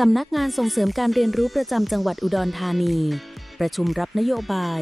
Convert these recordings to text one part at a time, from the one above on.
สำนักงานส่งเสริมการเรียนรู้ประจำจังหวัดอุดรธานี ประชุมรับนโยบาย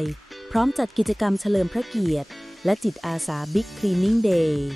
พร้อมจัดกิจกรรมเฉลิมพระเกียรติ และจิตอาสาบิ๊กคลีนนิ่งเดย์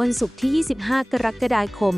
วันศุกร์ที่ 25 กรกฎาคม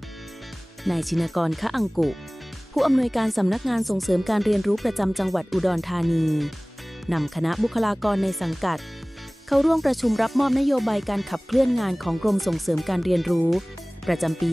2568 นายชินกรคะอังกุ ผู้อำนวยการสำนักงานส่งเสริมการเรียนรู้ประจำจังหวัดอุดรธานีนำคณะบุคลากรในสังกัด เข้าร่วมประชุมรับมอบนโยบายการขับเคลื่อนงานของกรมส่งเสริมการเรียนรู้ ประจำปี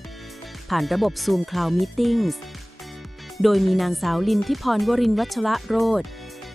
2568 ผ่านระบบ Zoom Cloud Meetings โดยมีนางสาวลินทิพรวรินวัชระโรธ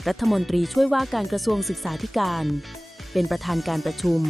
รัฐมนตรีช่วยว่าการกระทรวงศึกษาธิการ เป็นประธานการประชุม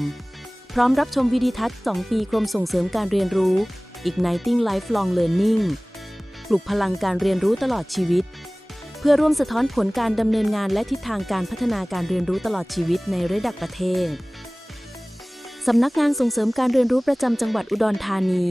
พร้อมรับชมวิดีทัศน์ 2 ปีกรมส่งเสริมการเรียนรู้ Igniting Lifelong Learning ปลุกพลังการเรียนรู้ตลอดชีวิต เพื่อร่วมสะท้อนผลการดำเนินงานและทิศทางการพัฒนาการเรียนรู้ตลอดชีวิตในระดับประเทศ สำนักงานส่งเสริมการเรียนรู้ประจำจังหวัดอุดรธานี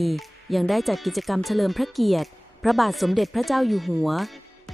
ยังได้จัดกิจกรรมเฉลิมพระเกียรติ พระบาทสมเด็จพระเจ้าอยู่หัว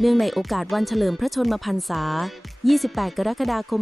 เนื่องในโอกาสวันเฉลิมพระชนมพรรษา 28 กรกฎาคม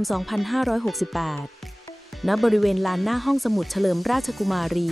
2568 ณ บริเวณลานหน้าห้องสมุดเฉลิมราชกุมารี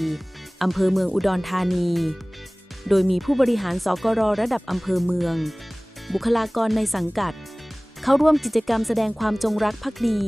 อำเภอเมืองอุดรธานี โดยมีผู้บริหารสกรระดับอำเภอเมือง บุคลากรในสังกัด เข้าร่วมกิจกรรมแสดงความจงรักภักดี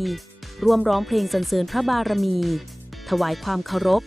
ร่วมร้องเพลงสรรเสริญพระบารมี ถวายความเคารพ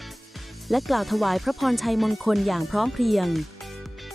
และกล่าวถวายพระพรชัยมงคลอย่างพร้อมเพรียง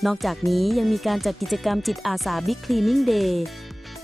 นอกจากนี้ยังมีการจัดกิจกรรมจิตอาสาบิ๊กคลีนิ่งเดย์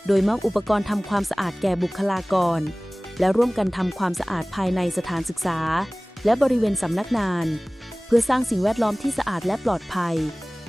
โดยมอบอุปกรณ์ทำความสะอาดแก่บุคลากร และร่วมกันทำความสะอาดภายในสถานศึกษา และบริเวณสำนักงาน เพื่อสร้างสิ่งแวดล้อมที่สะอาดและปลอดภัย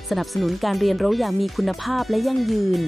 สนับสนุนการเรียนรู้อย่างมีคุณภาพและยั่งยืน